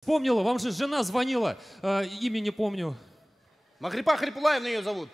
Вспомнила, вам же жена звонила. Э, имя не помню. Магрипа Харипулаевна ее зовут.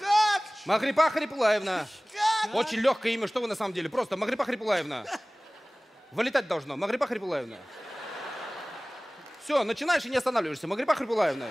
Как? Магрипа Харипулаевна. Как? Очень легкое имя, что вы на самом деле? Просто Магрипа Харипулаевна. Вылетать должно. Магрипа Харипулаевна. Все, начинаешь и не останавливаешься. Магрипа Харипулаевна.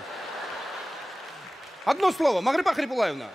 Одно слово. Магрипа Харипулаевна.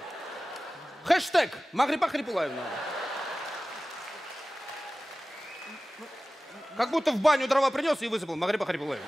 Хэштег Магрипа Харипулаевна. Как будто в баню дрова принес и высыпал. Магрипа Харипулаевна.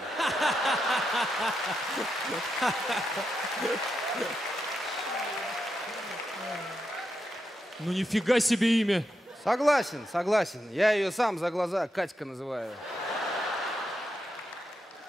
Ну нифига себе имя. Согласен, согласен. Я ее сам за глаза Катька называю.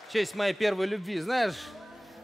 В честь моей первой любви. Знаешь,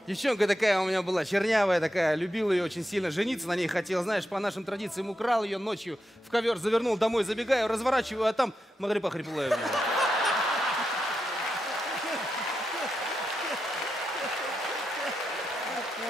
девчонка такая у меня была, чернявая такая, любил ее очень сильно, жениться на ней хотел. Знаешь, по нашим традициям украл ее ночью, в ковер завернул, домой забегаю, разворачиваю, а там Магрипа Хрипулаевна.